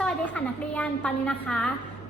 สวัสดีค่ะนักเรียนตอนนี้นะคะ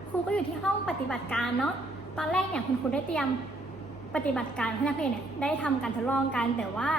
ครูก็อยู่ที่ห้องปฏิบัติการเนาะตอนแรกเนี่ยคุณครูได้เตรียมปฏิบัติการให้นักเรียนเนี่ยได้ทำการทดลองกันแต่ว่า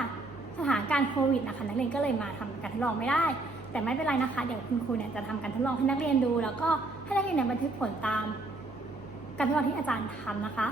สถานการณ์โควิดนะคะนักเรียนก็เลยมาทำการทดลองไม่ได้ แต่ไม่เป็นไรนะคะเดี๋ยวคุณครูเนี่ยจะทำการทดลองให้นักเรียนดู แล้วก็ให้นักเรียนเนี่ยบันทึกผลตามการทดลองที่อาจารย์ทำนะคะ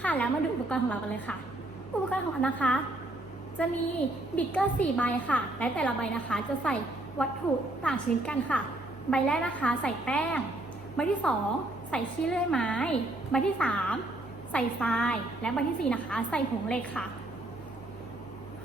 ค่ะแล้วมาดูอุปกรณ์ของเรากันเลยค่ะ อุปกรณ์ของเรานะคะ จะมีบิ๊กเกอร์4ใบค่ะ และแต่ละใบนะคะจะใส่วัตถุต่างชนิดกันค่ะ ใบแรกนะคะใส่แป้ง ใบที่ 2 ใส่ขี้เลื่อยไม้ ใบที่ 3 ใส่ทราย และใบที่ 4 นะคะ ใส่ผงเหล็กค่ะ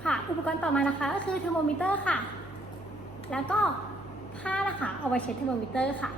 ค่ะอุปกรณ์ต่อมานะคะก็คือเทอร์โมมิเตอร์ค่ะ แล้วก็ผ้านะคะเอาไว้เช็ดเทอร์โมมิเตอร์ค่ะ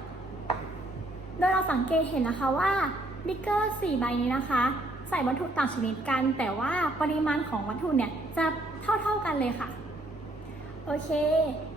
โดยเราสังเกตเห็นนะคะว่าบิ๊กเกอร์4ใบนี้นะคะ ใส่วัตถุต่างชนิดกัน แต่ว่าปริมาณของวัตถุเนี่ยจะเท่าๆกันเลยค่ะ โอเค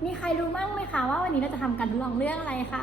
มีใครรู้บ้างไหมคะว่าวันนี้เราจะทำการทดลองเรื่องอะไรคะ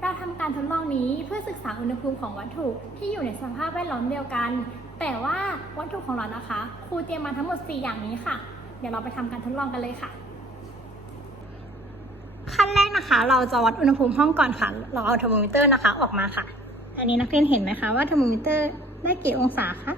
เราทำการทดลองนี้เพื่อศึกษาอุณหภูมิของวัตถุที่อยู่ในสภาพแวดล้อมเดียวกัน แต่ว่าวัตถุของเรานะคะ ครูเตรียมมาทั้งหมด 4 อย่างนี้ค่ะ เดี๋ยวเราไปทำการทดลองกันเลยค่ะ ขั้นแรกนะคะ เราจะวัดอุณหภูมิห้องก่อนค่ะ เราเอาเทอร์โมมิเตอร์นะคะออกมาค่ะ อันนี้นักเรียนเห็นไหมคะว่าเทอร์โมมิเตอร์ได้กี่องศาคะ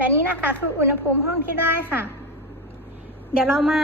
และนี่นะคะ คืออุณหภูมิห้องที่ได้ค่ะ เดี๋ยวเรามา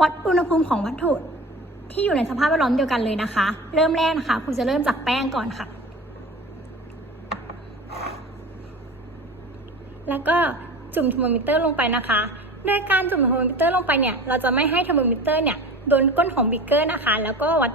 วัดอุณหภูมิของวัตถุที่อยู่ในสภาพแวดล้อมเดียวกันเลยนะคะ เริ่มแรกนะคะครูจะเริ่มจากแป้งก่อนค่ะ แล้วก็จุ่มเทอร์โมมิเตอร์ลงไปนะคะโดยการจุ่มเทอร์โมมิเตอร์ลงไปเนี่ย เราจะไม่ให้เทอร์โมมิเตอร์เนี่ยโดนก้นของบิกเกอร์นะคะ แล้วก็วัด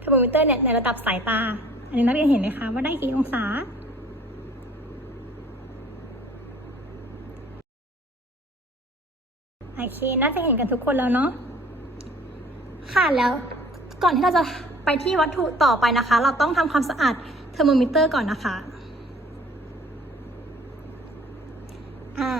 เทอร์โมมิเตอร์เนี่ยในระดับสายตา อันนี้นักเรียนเห็นไหมคะว่าได้กี่องศา โอเค น่าจะเห็นกันทุกคนแล้วเนาะ ค่ะ แล้วก่อนที่เราจะไปที่วัตถุต่อไปนะคะ เราต้องทำความสะอาดเทอร์โมมิเตอร์ก่อนนะคะ อ่า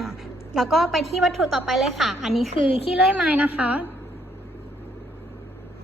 แล้วก็ไปที่วัตถุต่อไปเลยค่ะ อันนี้คือขี้เลื่อยไม้นะคะ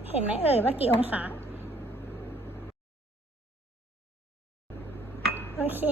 เห็นไหมเอ่ยว่ากี่องศา โอเค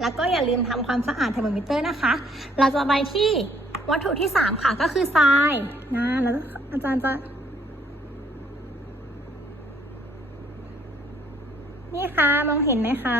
แล้วก็อย่าลืมทำความสะอาดเทอร์โมมิเตอร์นะคะ เราจะไปที่วัตถุที่ 3 ค่ะก็คือทรายนะแล้วอาจารย์จะนี่ค่ะมองเห็นไหมคะ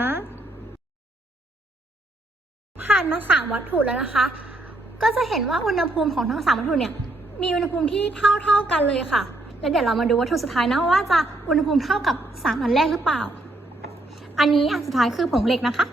ผ่านมาสามวัตถุแล้วนะคะ ก็จะเห็นว่าอุณหภูมิของทั้งสามวัตถุเนี่ย มีอุณหภูมิที่เท่าเท่าๆกันเลยค่ะ แล้วเดี๋ยวเรามาดูวัตถุสุดท้ายนะว่าจะอุณหภูมิเท่ากับสามอันแรกหรือเปล่า อันนี้อันสุดท้ายคือผงเหล็กนะคะ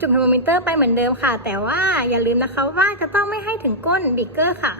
จุ่มเทอร์โมมิเตอร์ไปเหมือนเดิมค่ะ แต่ว่าอย่าลืมนะคะว่าจะต้องไม่ให้ถึงก้นบิกเกอร์ค่ะ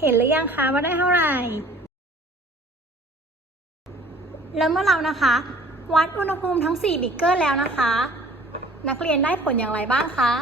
เห็นหรือยังคะว่าได้เท่าไหร่ แล้วเมื่อเรานะคะ วัดอุณหภูมิทั้ง 4 บิกเกอร์แล้วนะคะ นักเรียนได้ผลอย่างไรบ้างคะ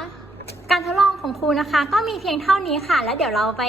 การทดลองของครูนะคะ ก็มีเพียงเท่านี้ค่ะ แล้วเดี๋ยวเราไป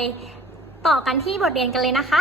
ต่อกันที่บทเรียนกันเลยนะคะ